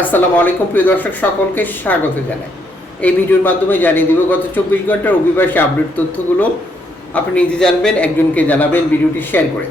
আসসালামু আলাইকুম প্রিয় দর্শক, সকলকে স্বাগত জানাই। এই ভিডিওর মাধ্যমে জানিয়ে দিব, গত চব্বিশ ঘণ্টার অভিবাসী আপডেট তথ্যগুলো আপনি নিজে জানবেন, একজনকে জানাবেন, ভিডিওটি শেয়ার করে।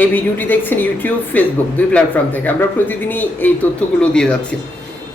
এই ভিডিওটি দেখছেন ইউটিউব, ফেসবুক, দুই প্ল্যাটফর্ম থেকে। আমরা প্রতিদিনই এই তথ্যগুলো দিয়ে যাচ্ছি।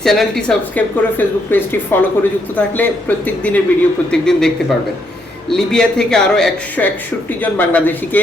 চ্যানেলটি সাবস্ক্রাইব করে ফেসবুক পেজটি ফলো করে যুক্ত থাকলে প্রত্যেক দিনের ভিডিও প্রত্যেক দিন দেখতে পারবেন। লিবিয়া থেকে আরও একশো একষট্টি জন বাংলাদেশিকে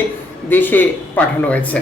দেশে পাঠানো হয়েছে।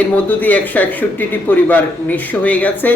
এর মধ্য দিয়ে একশো একষট্টিটি পরিবার নিঃস্ব হয়ে গেছে,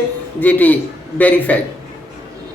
যেটি ভেরিফাইড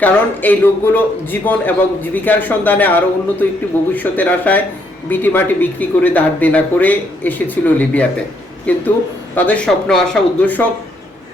কারণ এই লোকগুলো জীবন এবং জীবিকার সন্ধানে আরও উন্নত একটি ভবিষ্যতের আশায় বিটি মাটি বিক্রি করে ধার দেনা করে এসেছিল লিবিয়াতে। কিন্তু তাদের স্বপ্ন, আশা, উদ্দেশ্য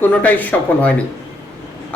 কোনোটাই সফল হয়নি।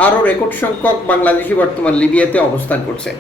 আরও রেকর্ড সংখ্যক বাংলাদেশি বর্তমান লিবিয়াতে অবস্থান করছে।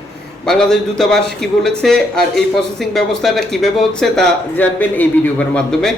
বাংলাদেশ দূতাবাস কি বলেছে আর এই প্রসেসিং ব্যবস্থাটা কীভাবে হচ্ছে তা জানবেন এই ভিডিওর মাধ্যমে।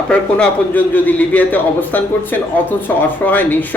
আপনার কোনো আপনজন যদি লিবিয়াতে অবস্থান করছেন, অথচ অসহায়, নিঃস্ব,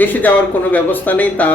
দেশে যাওয়ার কোনো ব্যবস্থা নেই, তা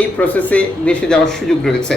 এই প্রসেসে দেশে যাওয়ার সুযোগ রয়েছে।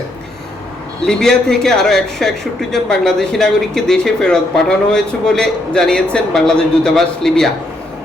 লিবিয়া থেকে আরও একশো একষট্টি জন বাংলাদেশি নাগরিককে দেশে ফেরত পাঠানো হয়েছে বলে জানিয়েছেন বাংলাদেশ দূতাবাস লিবিয়া।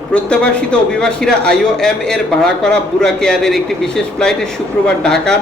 প্রত্যাবাসিত অভিবাসীরা আইওএম এর ভাড়া করা বুরাক এয়ারের একটি বিশেষ ফ্লাইটে শুক্রবার ঢাকার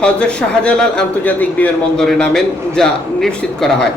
হজরত শাহজালাল আন্তর্জাতিক বিমানবন্দরে নামেন, যা নিশ্চিত করা হয়।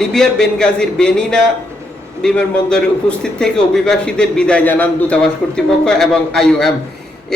লিবিয়ার বেনগাজির বেনিনা বিমানবন্দরে উপস্থিত থেকে অভিবাসীদের বিদায় জানান দূতাবাস কর্তৃপক্ষ এবং আইওএম।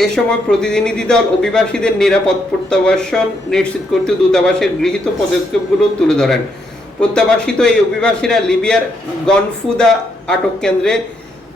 এ সময় প্রতিনিধি দল অভিবাসীদের নিরাপদ প্রত্যাবাসন নিশ্চিত করতে দূতাবাসের গৃহীত পদক্ষেপগুলো তুলে ধরেন। প্রত্যাবাসিত এই অভিবাসীরা লিবিয়ার গনফুদা আটক কেন্দ্রে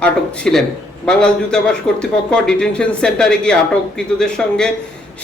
আটক ছিলেন। বাংলাদেশ দূতাবাস কর্তৃপক্ষ ডিটেনশন সেন্টারে গিয়ে আটককৃতদের সঙ্গে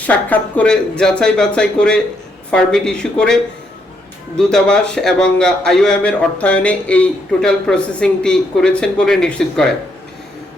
সাক্ষাৎ করে যাচাই বাছাই করে, পারমিট ইস্যু করে দূতাবাস এবং আইওএম এর অর্থায়নে এই টোটাল প্রসেসিংটি করেছেন বলে নিশ্চিত করে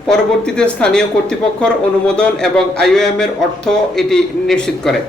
পরবর্তীতে স্থানীয় কর্তৃপক্ষের অনুমোদন এবং আইওএম এর অর্থ এটি নিশ্চিত করে।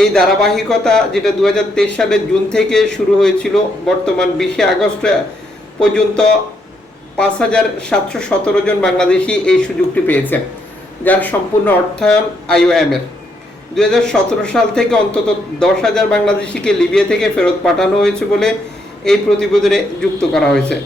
এই ধারাবাহিকতা যেটা দুই হাজার তেইশ সালের জুন থেকে শুরু হয়েছিল, বর্তমান বিশে আগস্ট পর্যন্ত পাঁচ হাজার সাতশো সতেরো জন বাংলাদেশি এই সুযোগটি পেয়েছেন, যার সম্পূর্ণ অর্থায়ন আইওএম এর। দু হাজার সতেরো সাল থেকে অন্তত দশ হাজার বাংলাদেশিকে লিবিয়া থেকে ফেরত পাঠানো হয়েছে বলে এই প্রতিবেদনে যুক্ত করা হয়েছে।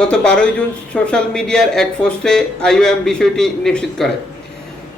গত বারোই জুন সোশ্যাল মিডিয়ার এক পোস্টে আইওএম বিষয়টি নিশ্চিত করে।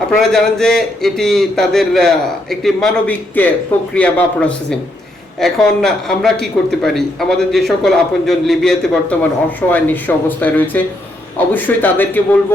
আপনারা জানেন যে এটি তাদের একটি মানবিক প্রক্রিয়া বা প্রসেসিং এখন আমরা কি করতে পারি? আমাদের যে সকল আপনজন লিবিয়াতে বর্তমান অসহায়, নিঃস্ব অবস্থায় রয়েছে, অবশ্যই তাদেরকে বলব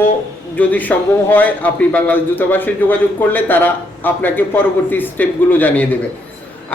যদি সম্ভব হয়, আপনি বাংলাদেশ দূতাবাসে যোগাযোগ করলে তারা আপনাকে পরবর্তী স্টেপগুলো জানিয়ে দেবে।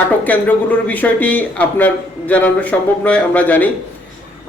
আটক কেন্দ্রগুলোর বিষয়টি আপনার জানানো সম্ভব নয়, আমরা জানি।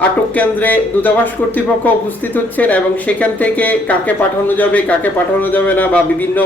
আটক কেন্দ্রে দূতাবাস কর্তৃপক্ষ উপস্থিত হচ্ছেন এবং সেখান থেকে কাকে পাঠানো যাবে, কাকে পাঠানো যাবে না বা বিভিন্ন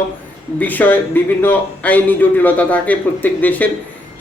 বিষয়, বিভিন্ন আইনি জটিলতা থাকে প্রত্যেক দেশের,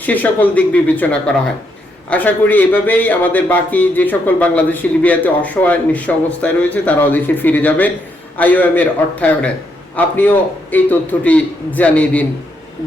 সে সকল দিক বিবেচনা করা হয়। আশা করি এভাবেই আমাদের বাকি যে সকল বাংলাদেশি লিবিয়াতে অসহায়, নিঃস্ব অবস্থায় রয়েছে, তারাও দেশে ফিরে যাবে। আইওএম এর অর্থায়নে। আপনিও এই তথ্যটি জানিয়ে দিন।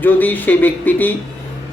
যদি সেই ব্যক্তিটি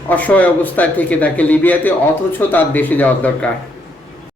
অসহায় অবস্থায় থেকে থাকে লিবিয়াতে, অথচ তার দেশে যাওয়ার দরকার।